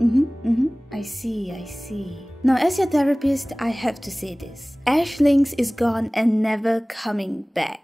Mm-hmm, mm-hmm. I see, I see. Now, as your therapist, I have to say this. Ash Lynx is gone and never coming back.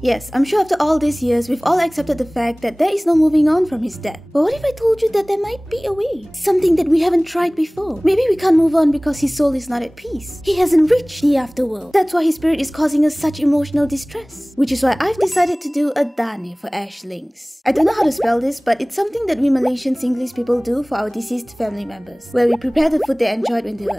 Yes, I'm sure after all these years, we've all accepted the fact that there is no moving on from his death. But what if I told you that there might be a way? Something that we haven't tried before. Maybe we can't move on because his soul is not at peace. He hasn't reached the afterworld. That's why his spirit is causing us such emotional distress. Which is why I've decided to do a dane for Ash Lynx. I don't know how to spell this, but it's something that we Malaysian Sinhalese people do for our deceased family members, where we prepare the food they enjoyed when they were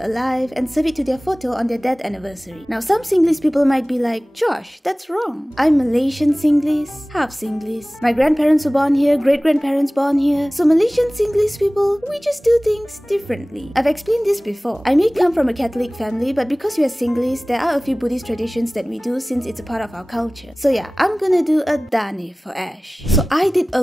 alive and serve it to their photo on their death anniversary. Now, some Sinhalese people might be like, Josh, that's wrong. I'm Malaysian Sinhalese, half Sinhalese. My grandparents were born here, great grandparents born here. So Malaysian Sinhalese people, we just do things differently. I've explained this before. I may come from a Catholic family, but because we are Sinhalese, there are a few Buddhist traditions that we do since it's a part of our culture. So yeah, I'm gonna do a dane for Ash. So I did a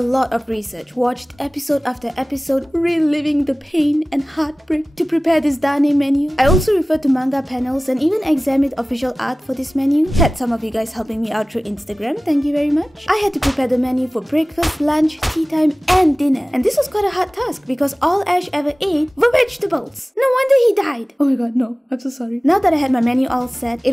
lot of research, watched episode after episode, reliving the pain and heartbreak to prepare this dane menu. I also referred to manga panels and even examined official art for this menu. Had some of you guys helping me out through Instagram, thank you very much. I had to prepare the menu for breakfast, lunch, tea time, and dinner. And this was quite a hard task because all Ash ever ate were vegetables. No wonder he died. Oh my god, no. I'm so sorry. Now that I had my menu all set, it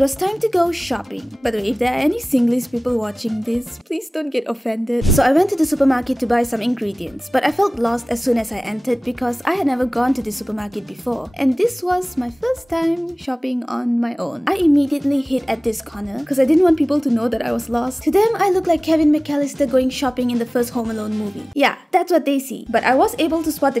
was time to go shopping. By the way, if there are any Sinhalese people watching this, please don't get offended. So I went to the supermarket to buy some ingredients, but I felt lost as soon as I entered because I had never gone to the supermarket before. And this was my first time shopping on my own. I immediately hid at this corner because I didn't want people to know that I was lost. To them, I look like Kevin McAllister going shopping in the first Home Alone movie. Yeah, that's what they see. But I was able to spot the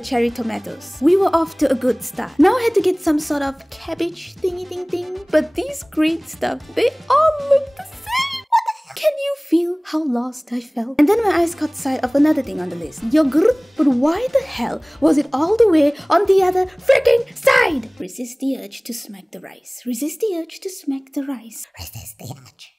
cherry tomatoes. We were off to a good start. Now I had to get some sort of cabbage thingy thing thing. But these green stuff, they all look the same. What the hell? Can you feel how lost I felt? And then my eyes caught sight of another thing on the list. Yogurt. But why the hell was it all the way on the other freaking side? Resist the urge to smack the rice. Resist the urge to smack the rice. Resist the urge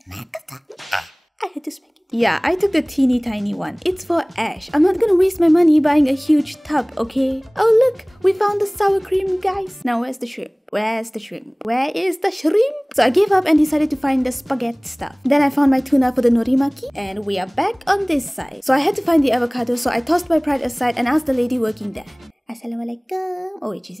Ah. I had to smack it. Yeah, I took the teeny tiny one. It's for Ash. I'm not gonna waste my money buying a huge tub, okay? Oh look, we found the sour cream, guys. Now where's the shrimp? Where's the shrimp? Where is the shrimp? So I gave up and decided to find the spaghetti stuff. Then I found my tuna for the norimaki and we are back on this side. So I had to find the avocado so I tossed my pride aside and asked the lady working there. Assalamualaikum. Oh wait, she's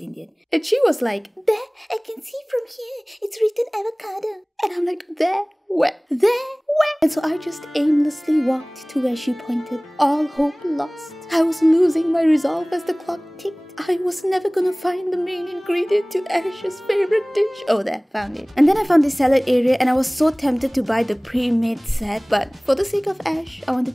Indian. And she was like, There, I can see from here. It's written avocado. and I'm like, there? Where? There? Where? And so I just aimlessly walked to where she pointed, all hope lost. I was losing my resolve as the clock ticked. I was never gonna find the main ingredient to Ash's favorite dish. Oh, there, found it. And then I found the salad area and I was so tempted to buy the pre-made set, but for the sake of Ash, I wanted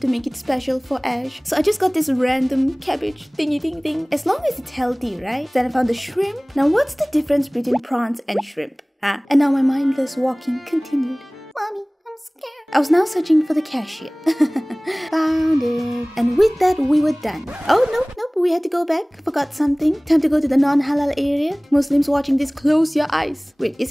to make it special for Ash. So I just got this random cabbage thingy thing thing. As long as it's healthy, right? Then I found the shrimp. Now, what's the difference between prawns and shrimp? Ah, and now my mindless walking continued. Mommy, I'm scared. I was now searching for the cashier. Found it. And with that, we were done. Oh, nope, nope, we had to go back. Forgot something. Time to go to the non halal area. Muslims watching this, close your eyes. Wait, is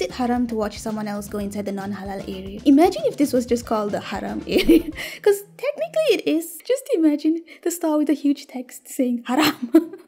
it haram to watch someone else go inside the non halal area? Imagine if this was just called the haram area. Because technically it is. Just imagine the store with a huge text saying haram.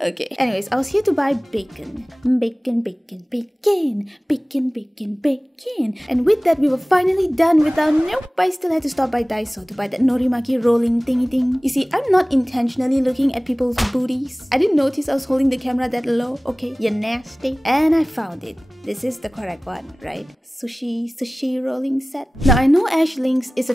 Okay. Anyways, I was here to buy bacon. Bacon, bacon, bacon, bacon, bacon, bacon. And with that, we were finally done with our nope. I still had to stop by Daiso to buy that norimaki rolling thingy thing. You see, I'm not intentionally looking at people's booties. I didn't notice I was holding the camera that low. Okay, you're nasty. And I found it. This is the correct one, right? Sushi, sushi rolling set. Now I know Ash Lynx is a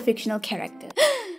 fictional character.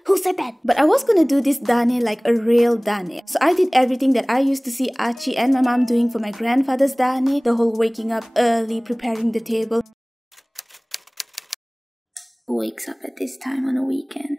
Who said that? But I was gonna do this dane like a real dane. So I did everything that I used to see Achi and my mom doing for my grandfather's dane. The whole waking up early, preparing the table. Who wakes up at this time on a weekend?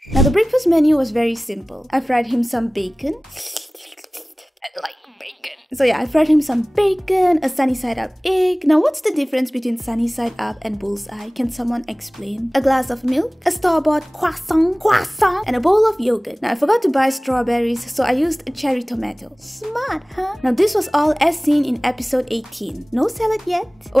Now the breakfast menu was very simple. I fried him some bacon. I like bacon. So yeah, I fried him some bacon, a sunny side up egg. Now what's the difference between sunny side up and bullseye? Can someone explain? A glass of milk, a store-bought croissant, croissant, and a bowl of yogurt. Now I forgot to buy strawberries, so I used a cherry tomato. Smart, huh? Now this was all as seen in episode 18. No salad yet? Oh,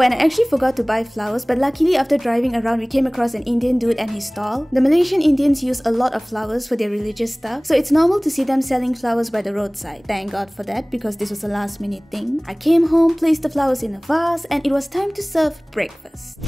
and I actually forgot to buy flowers, but luckily after driving around, we came across an Indian dude and his stall. The Malaysian Indians use a lot of flowers for their religious stuff, so it's normal to see them selling flowers by the roadside. Thank God for that, because this was a last minute thing. I came home, placed the flowers in a vase, and it was time to serve breakfast.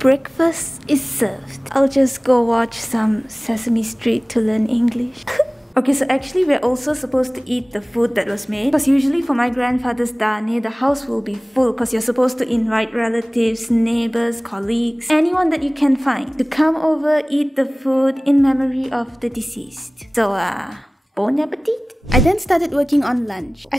Breakfast is served. I'll just go watch some Sesame Street to learn English. Okay, so actually we're also supposed to eat the food that was made because usually for my grandfather's dane, the house will be full because you're supposed to invite relatives, neighbors, colleagues, anyone that you can find to come over, eat the food in memory of the deceased. So, uh, bon appetit! I then started working on lunch. I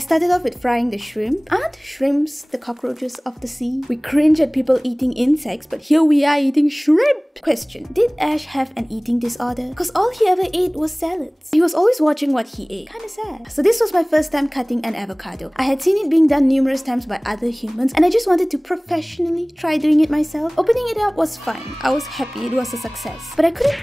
started off with frying the shrimp. Aren't shrimps the cockroaches of the sea? We cringe at people eating insects, but here we are eating shrimp! Question Did Ash have an eating disorder? Because all he ever ate was salads. He was always watching what he ate. Kinda sad. So, this was my first time cutting an avocado. I had seen it being done numerous times by other humans, and I just wanted to professionally try doing it myself. Opening it up was fine. I was happy it was a success. But I couldn't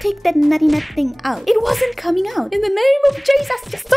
take that nutty nut thing out. It wasn't coming out. In the name of Jesus, just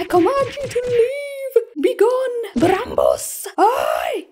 I command you to leave! Be gone! Brambos! Aye!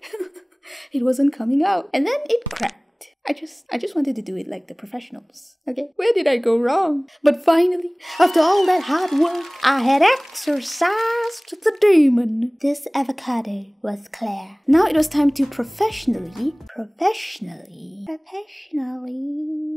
it wasn't coming out. And then it cracked. I just I just wanted to do it like the professionals. Okay? Where did I go wrong? But finally, after all that hard work, I had exorcised the demon. This avocado was clear. Now it was time to professionally, professionally, professionally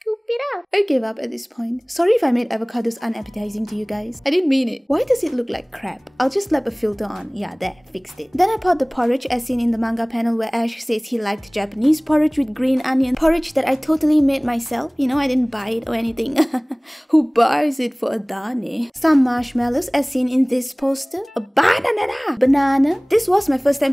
scoop it up. I gave up at this point. Sorry if I made avocados unappetizing to you guys. I didn't mean it. Why does it look like crap? I'll just slap a filter on. Yeah, there, fixed it. Then I poured the porridge as seen in the manga panel where Ash says he liked Japanese porridge with green onion onion porridge that I totally made myself. You know, I didn't buy it or anything. Who buys it for a dane? Some marshmallows as seen in this poster. A banana! Banana. This was my first time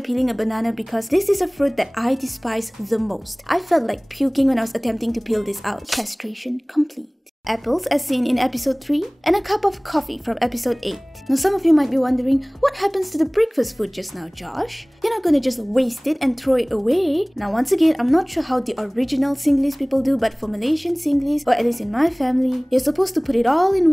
peeling a banana because this is a fruit that I despise the most. I felt like puking when I was attempting to peel this out. Castration complete apples as seen in episode 3, and a cup of coffee from episode 8. Now some of you might be wondering, what happens to the breakfast food just now, Josh? You're not gonna just waste it and throw it away. Now once again, I'm not sure how the original Sinhalese people do, but for Malaysian Sinhalese, or at least in my family, you're supposed to put it all in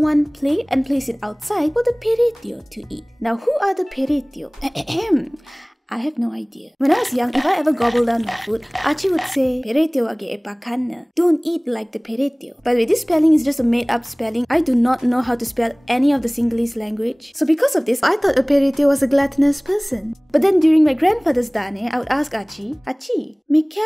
one plate and place it outside for the peretio to eat. Now who are the peretio? I have no idea. When I was young, if I ever gobbled down my food, Archie would say, Peretio age epakanna. Don't eat like the Peretio. By the way, this spelling is just a made up spelling. I do not know how to spell any of the Sinhalese language. So because of this, I thought a Peretio was a gluttonous person. But then during my grandfather's dane, I would ask Archie, Archie, me kya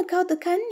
makau tekan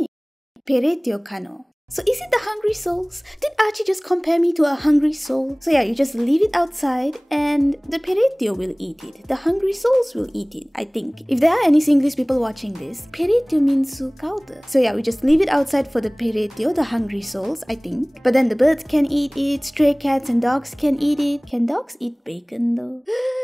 Peretio kano. So is it the hungry souls? Did Archie just compare me to a hungry soul? So yeah, you just leave it outside and the peretio will eat it. The hungry souls will eat it, I think. If there are any Sinhalese people watching this, peretio means sukauta. So yeah, we just leave it outside for the peretio, the hungry souls, I think. But then the birds can eat it, stray cats and dogs can eat it. Can dogs eat bacon though?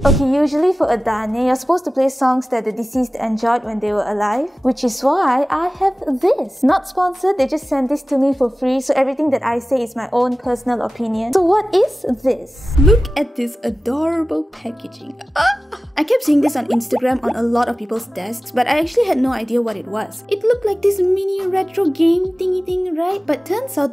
Okay, usually for a dane, you're supposed to play songs that the deceased enjoyed when they were alive, which is why I have this. Not sponsored, they just sent this to me for free, so everything that I say is my own personal opinion. So what is this? Look at this adorable packaging. Ah! I kept seeing this on Instagram on a lot of people's desks, but I actually had no idea what it was. It looked like this mini retro game thingy thing, right? But turns out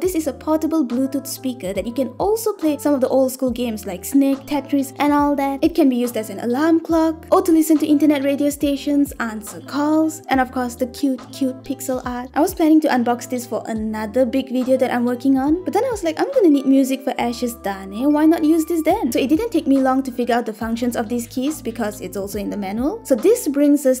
this is a portable Bluetooth speaker that you can also play some of the old school games like Snake, Tetris, and all that. It can be used as an alarm clock, or to listen to internet radio stations, answer calls, and of course the cute, cute pixel art. I was planning to unbox this for another big video that I'm working on, but then I was like, I'm gonna need music for Ash's Dane, why not use this then? So it didn't take me long to figure out the functions of these keys because it's also in the manual. So this brings us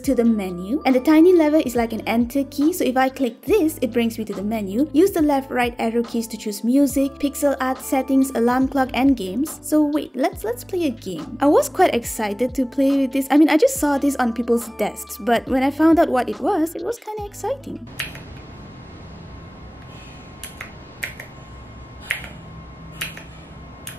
to the menu, and the tiny lever is like an enter key, so if I click this, it brings me to the menu. Use the left right arrow keys to choose music, pixel art settings, alarm clock, and games. So wait, let's let's play a game. I was quite excited to play with this. I mean, I just saw this on people's desks, but when I found out what it was, it was kind of exciting.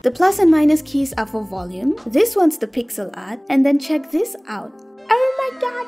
The plus and minus keys are for volume, this one's the pixel art, and then check this out. Oh my god!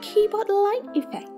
Keyboard light effect.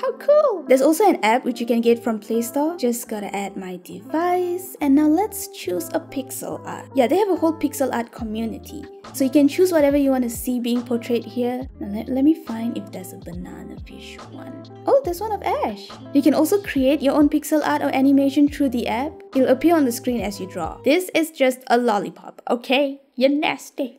How cool! There's also an app which you can get from Play Store. Just gotta add my device. And now let's choose a pixel art. Yeah, they have a whole pixel art community. So you can choose whatever you want to see being portrayed here. Now let, let me find if there's a banana fish one. Oh, there's one of Ash. You can also create your own pixel art or animation through the app. It'll appear on the screen as you draw. This is just a lollipop, okay? You're nasty.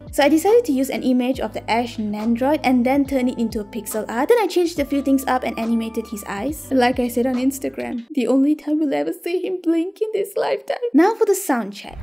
So I decided to use an image of the Ash Nandroid and then turn it into a pixel art. Then I changed a few things up and animated his eyes. Like I said on Instagram, the only time we'll ever see him blink in this lifetime. Now for the sound check.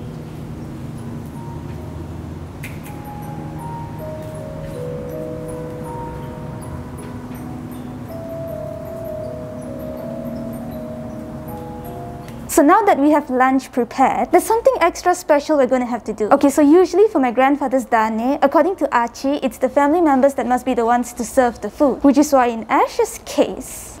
So now that we have lunch prepared, there's something extra special we're gonna have to do. Okay, so usually for my grandfather's dane, according to Archie, it's the family members that must be the ones to serve the food. Which is why in Ash's case,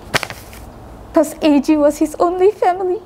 because Eiji was his only family.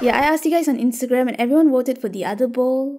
Yeah, I asked you guys on Instagram and everyone voted for the other bowl.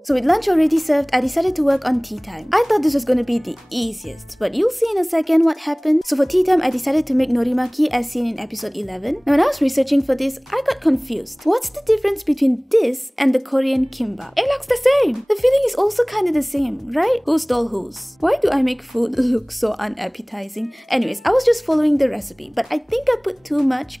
So with lunch already served, I decided to work on tea time. I thought this was going to be the easiest, but you'll see in a second what happened. So for tea time, I decided to make norimaki as seen in episode 11. Now when I was researching for this, I got confused. What's the difference between this and the Korean kimbap? It looks the same! The feeling is also kind of the same, right? Who stole whose? Why do I make food look so unappetizing? Anyways, I was just following the recipe, but I think I put too much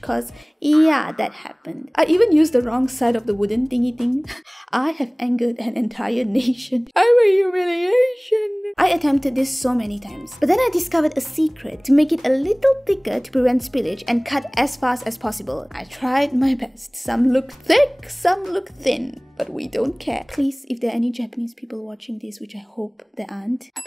cause yeah, that happened. I even used the wrong side of the wooden thingy thing. I have angered an entire nation. I'm a humiliation. I attempted this so many times, but then I discovered a secret to make it a little thicker to prevent spillage and cut as fast as possible. I tried my best. Some look thick, some look thin, but we don't care. Please, if there are any Japanese people watching this, which I hope there aren't, I'm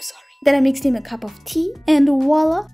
sorry. Then I mixed in a cup of tea and voila,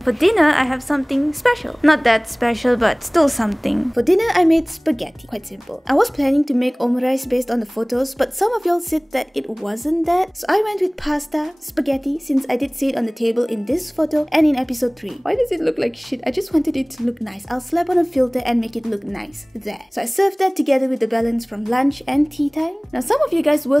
for dinner, I have something special. Not that special, but still something. For dinner, I made spaghetti. Quite simple. I was planning to make omurice based on the photos, but some of y'all said that it wasn't that. So I went with pasta, spaghetti, since I did see it on the table in this photo and in episode 3. Why does it look like shit? I just wanted it to look nice. I'll slap on a filter and make it look nice. There. So I served that together with the balance from lunch and tea time. Now some of you guys were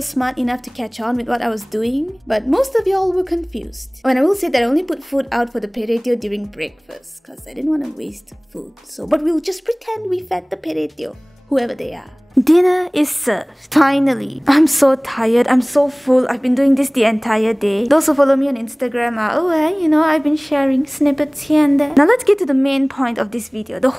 smart enough to catch on with what I was doing, but most of y'all were confused. And I will say that I only put food out for the peretio during breakfast because I didn't want to waste food. So, but we'll just pretend we fed the peretio, whoever they are. Dinner is served. Finally. I'm so tired. I'm so full. I've been doing this the entire day. Those who follow me on Instagram are oh, aware, you know, I've been sharing snippets here and there. Now let's get to the main point of this video. The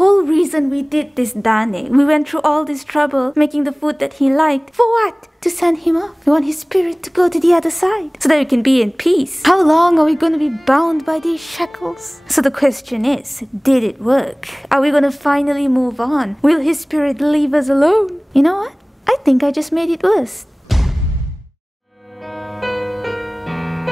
whole reason we did this dane. We went through all this trouble making the food that he liked. For what? to send him off. We want his spirit to go to the other side so that we can be in peace. How long are we going to be bound by these shackles? So the question is, did it work? Are we going to finally move on? Will his spirit leave us alone? You know what? I think I just made it worse.